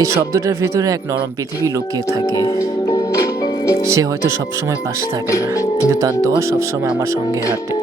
এই শব্দটার ভেতরে এক নরম পৃথিবী লুকিয়ে থাকে। সে হয়তো সবসময় পাশে থাকে না, কিন্তু তার দোয়া সবসময় আমার সঙ্গে হাঁটে।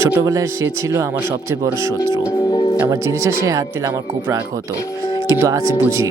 ছোটবেলায় সে ছিল আমার সবচেয়ে বড় শত্রু। আমার জিনিসে সে হাত দিলে আমার খুব রাগ হতো, কিন্তু আজ বুঝি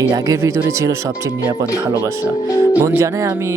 এই রাগের ভিতরে ছিল সবচেয়ে নিরাপদ ভালোবাসা। বোন জানে আমি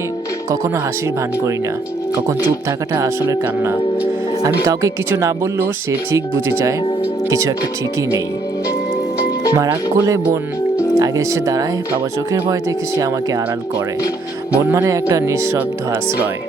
কখনো হাসির ভান করি না, কখন চুপ থাকাটা আসলে কান্না। আমি কাউকে কিছু না বললেও সে ঠিক বুঝে যায়, কিছু একটা ঠিকই নেই। মা রাগ করলে বোন আগে এসে দাঁড়ায়, বাবা চোখের ভয় দেখে সে আমাকে আড়াল করে। বোন মানে একটা নিঃশব্দ আশ্রয়।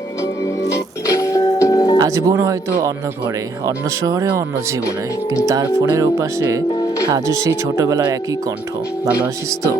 আজ বোন হয়তো অন্য ঘরে, অন্য শহরে, অন্য জীবনে, কিন্তু তার ফোনের ওপাশে আজও সেই ছোটবেলার একই কণ্ঠ। ভালো আছিস তো?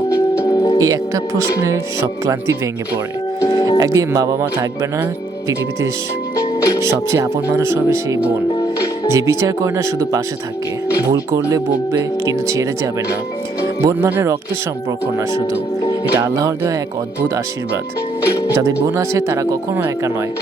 এই একটা প্রশ্নে সব ক্লান্তি ভেঙে পড়ে। একদিন বাবা মা থাকবে না, পৃথিবীতে সবচেয়ে আপন মানুষ হবে সেই বোন। যে বিচার করে না শুধু পাশে থাকে। ভুল করলে বকবে, কিন্তু ছেড়ে যাবে না। বোন মানে রক্তের সম্পর্ক না শুধু। এটা আল্লাহর দেওয়া এক অদ্ভুত আশীর্বাদ। যাদের বোন আছে, তারা কখনো একা নয়।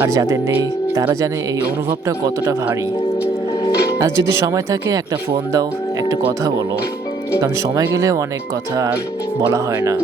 আর যাদের নেই, তারা জানে এই অনুভবটা কতটা ভারী। আজ যদি সময় থাকে, একটা ফোন দাও, একটা কথা বলো। কারণ সময় গেলে অনেক কথা আর বলা হয় না।